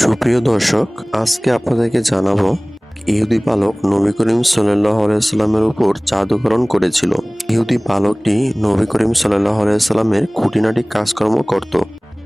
সুপ্রিয় দর্শক, আজকে আপনাদেরকে জানাব, ইহুদি বালক নবী করিম সাল্লাহ আলাইস্লামের উপর জাদুকরণ করেছিল। ইহুদি বালকটি নবী করিম সাল্লাহ আলাইস্লামের খুঁটিনাটি কাজকর্ম করত।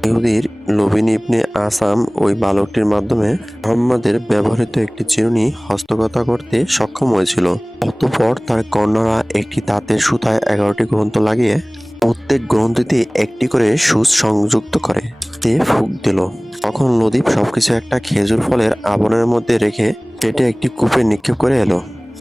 ইহুদির লবিন ইবনে আসাম ওই বালকটির মাধ্যমে মোহাম্মদের ব্যবহৃত একটি চিরুনি হস্তগতা করতে সক্ষম হয়েছিল। অতঃপর তার কন্যারা একটি তাঁতের সুতায় এগারোটি গ্রন্থ লাগিয়ে প্রত্যেক গ্রন্থিতে একটি করে সুচ সংযুক্ত করে। তে ফুক দিল। তখন লদীপ সবকিছু একটা খেজুর ফলের আবরণের মধ্যে রেখে পেটে একটি কূপে নিক্ষেপ করে এলো।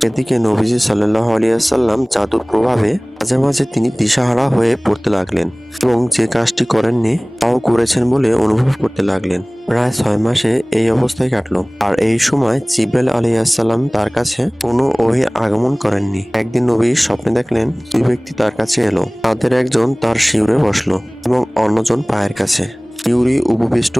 এদিকে নবীজি সাল্লাহ আলিয়াল্লাম জাদুর প্রভাবে মাঝে মাঝে তিনি দিশাহারা হয়ে পড়তে লাগলেন এবং যে কাজটি করেননি তাও করেছেন বলে অনুভব করতে লাগলেন। প্রায় ছয় মাসে এই অবস্থায় কাটলো আর এই সময় জিব্রাইল আলিয়াল্লাম তার কাছে কোনো ওহির আগমন করেননি। একদিন নবী স্বপ্নে দেখলেন দুই ব্যক্তি তার কাছে এলো। তাদের একজন তার শিউরে বসল এবং অন্যজন পায়ের কাছে। ইউরি উপবিষ্ট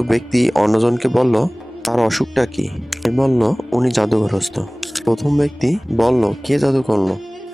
ব্যক্তি অন্যজনকে বলল, তার অসুখটা কি? বলল, উনি জাদুগ্রস্ত প্রথম ব্যক্তি বলল, কে জাদু করল?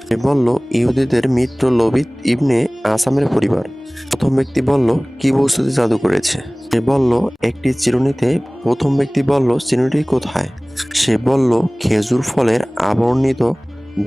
সে বলল, ইহুদিদের মিত্র লবিত ইবনে আসামের পরিবার। প্রথম ব্যক্তি বলল, কি বস্তুতে জাদু করেছে? সে বলল, একটি চিরুনিতে। প্রথম ব্যক্তি বলল, চিরুনিটি কোথায়? সে বলল, খেজুর ফলের আবর্ণিত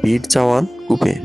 বীর চাওয়ান কূপে।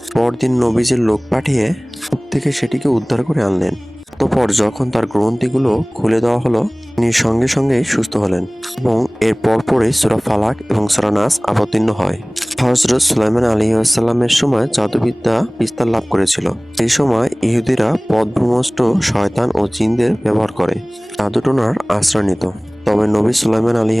পরদিন নবীজের লোক পাঠিয়ে কূপ থেকে সেটিকে উদ্ধার করে আনলেন। অতঃপর যখন তার গ্রন্থিগুলো খুলে দেওয়া হলো, তিনি সঙ্গে সঙ্গেই সুস্থ হলেন এবং এর পরপরই সুরা ফালাক এবং সুরা নাস অবতীর্ণ হয়। হজরত সুলাইমান আলী আসাল্লামের সময় জাদুবিদ্যা বিস্তার লাভ করেছিল। এই সময় ইহুদিরা পদভ্রমষ্ট শয়তান ও জিনদের ব্যবহার করে। জাদুটোনার আশ্রয় নিত। তবে নবী সুলাইমান আলী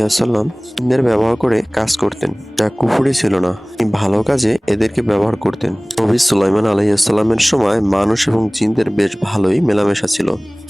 আসাল্লাম জিনদের ব্যবহার করে কাজ করতেন। যা কুফুরি ছিল না। ভালো কাজে এদেরকে ব্যবহার করতেন। নবী সুলাইমান আলী আসাল্লামের সময় মানুষ এবং জিনদের বেশ ভালোই মেলামেশা ছিল।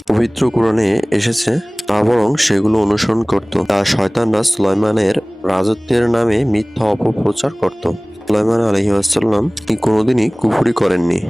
পবিত্র কোরআনে এসেছে, তা বরং সেগুলো অনুসরণ করত তা শয়তানরা সুলাইমানের রাজত্বের নামে মিথ্যা অপপ্রচার করত। সুলাইমান আলহিহাসাল্লাম কোনোদিনই কুফুরি করেননি।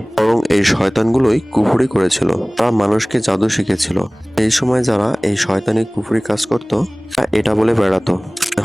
এই শয়তানগুলোই কুফুরি করেছিল। তারা মানুষকে জাদু শিখেছিল। এই সময় যারা এই শয়তানি কুফুরি কাজ করত তা এটা বলে বেড়াতো।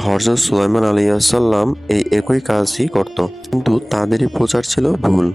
হরজত সুলাইমান আলিয়াসাল্লাম এই একই কাজই করত। কিন্তু তাদেরই প্রচার ছিল ভুল।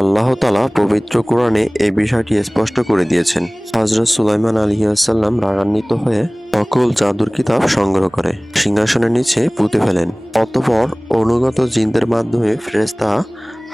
আল্লাহ তালা পবিত্র কোরআনে এই বিষয়টি স্পষ্ট করে দিয়েছেন। হজরত সুলাইমান আলিয়াসাল্লাম রাগান্বিত হয়ে সকল জাদুর কিতাব সংগ্রহ করে, সিংহাসনের নিচে পুঁতে ফেলেন। অতপর অনুগত জিনদের মাধ্যমে ফেরেস্তা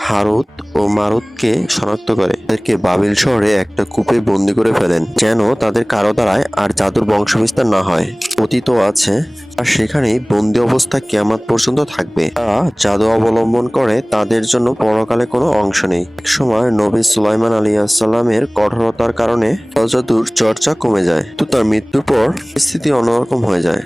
হারুত ও মারুতকে শনাক্ত করে। তাদেরকে বাবিল শহরে একটা কূপে বন্দি করে ফেলেন, যেন তাদের কারও দ্বারায় আর জাদুর বংশবিস্তার না হয়। অতীত আছে, আর সেখানেই বন্দি অবস্থা কেয়ামত পর্যন্ত থাকবে। তারা জাদু অবলম্বন করে তাদের জন্য পরকালে কোনো অংশ নেই। এক সময় নবী সুলাইমান আলী আসসালামের কঠোরতার কারণে জাদুর চর্চা কমে যায় তো তার মৃত্যুর পর স্থিতি অন্যরকম হয়ে যায়।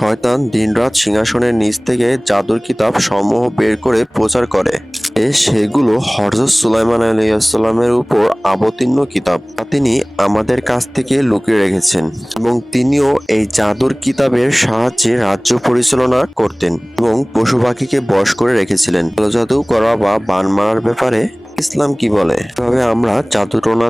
শয়তান দিনরাত সিংহাসনের নিচ থেকে জাদুর কিতাব সমূহ বের করে প্রচার করে। এ সেগুলো হরজত সুলাইমান আলাইসাল্লামের উপর অবতীর্ণ কিতাব। তিনি আমাদের কাছ থেকে লুকিয়ে রেখেছেন এবং তিনিও এই জাদুর কিতাবের সাহায্যে রাজ্য পরিচালনা করতেন এবং পশু পাখিকে বশ করে রেখেছিলেন। জাদু করা বা বান মারার ব্যাপারে ইসলাম কি বলে? তবে আমরা জাদুটোনা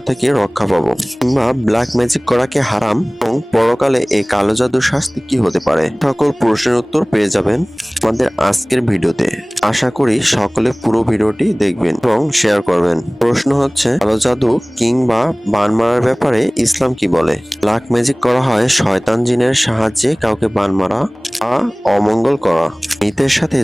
থেকে রক্ষা পাবো। কিংবা ব্ল্যাক ম্যাজিক করাকে হারাম এবং পরকালে এই কালো জাদুর শাস্তি কি হতে পারে? সকল প্রশ্নের উত্তর পেয়ে যাবেন আমাদের আজকের ভিডিওতে। আশা করি সকলে পুরো ভিডিওটি দেখবেন এবং শেয়ার করবেন। প্রশ্ন হচ্ছে, কালো জাদু কিংবা বান মারার ব্যাপারে ইসলাম কি বলে? ব্ল্যাক ম্যাজিক করা হয় শয়তান জিনের সাহায্যে কাউকে বান মারা বা অমঙ্গল করা। মৃতের সাথে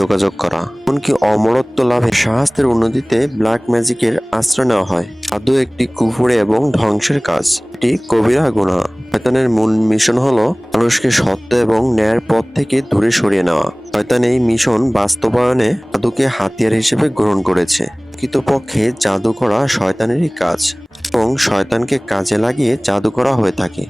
যোগাযোগ করা, এমনকি অমরত্ব লাভে সাহসের উন্নতিতে ব্ল্যাক ম্যাজিকের আশ্রয় নেওয়া হয়। আদৌ একটি কুফুরে এবং ধ্বংসের কাজ? এটি কবিরা গুণা। শয়তানের মূল মিশন হলো মানুষকে সত্য এবং ন্যায়ের পথ থেকে দূরে সরিয়ে নেওয়া। শয়তান এই মিশন বাস্তবায়নে জাদুকে হাতিয়ার হিসেবে গ্রহণ করেছে। প্রকৃতপক্ষে জাদু করা শয়তানেরই কাজ, এবং শয়তানকে কাজে লাগিয়ে জাদু করা হয়ে থাকে।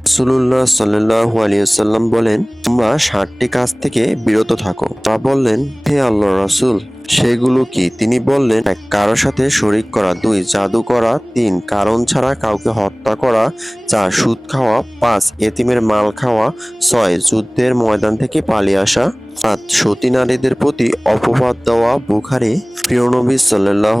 রাসূলুল্লাহ সাল্লাল্লাহু আলাইহি সাল্লাম বলেন, তোমরা ষাটটি কাজ থেকে বিরত থাকো। তা বললেন, হে আল্লাহ রাসূল, সেগুলো কি? তিনি বললেন, এক কারোর সাথে শরিক করা, দুই, জাদু করা, তিন, কারণ ছাড়া কাউকে হত্যা করা, চার, সুদ খাওয়া, পাঁচ, এতিমের মাল খাওয়া, ছয়, যুদ্ধের ময়দান থেকে পালিয়ে আসা, সাত, সতী নারীদের প্রতি অপবাদ দেওয়া, বুখারি, প্রিয় নবী সাল্লাহ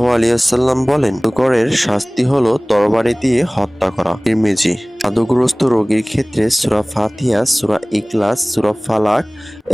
আলিয়াল্লাম বলেন জাদুকরের শাস্তি হলো তরবারি দিয়ে হত্যা করা। তিরমিজি জাদুগ্রস্ত রোগীর ক্ষেত্রে সুরা ফাতিহা, সুরা ইকলাস সুরা ফালাক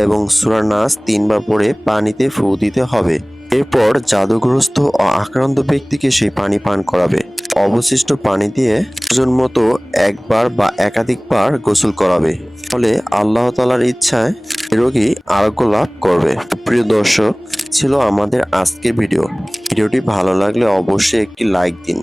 এবং সুরা নাস তিনবার পরে পানিতে ফু দিতে হবে। এরপর জাদুগ্রস্ত ও আক্রান্ত ব্যক্তিকে সেই পানি পান করাবে। অবশিষ্ট পানি দিয়ে প্রয়োজন মতো একবার বা একাধিকবার গোসল করাবে। ফলে আল্লাহ তালার ইচ্ছায় রোগী আরোগ্য লাভ করবে। প্রিয় দর্শক ছিল আমাদের আজকের ভিডিও। ভিডিওটি ভালো লাগলে অবশ্যই একটি লাইক দিন।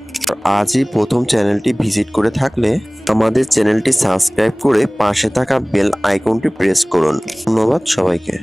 আজই প্রথম চ্যানেলটি ভিজিট করে থাকলে আমাদের চ্যানেলটি সাবস্ক্রাইব করে পাশে থাকা বেল আইকনটি প্রেস করুন। ধন্যবাদ সবাইকে।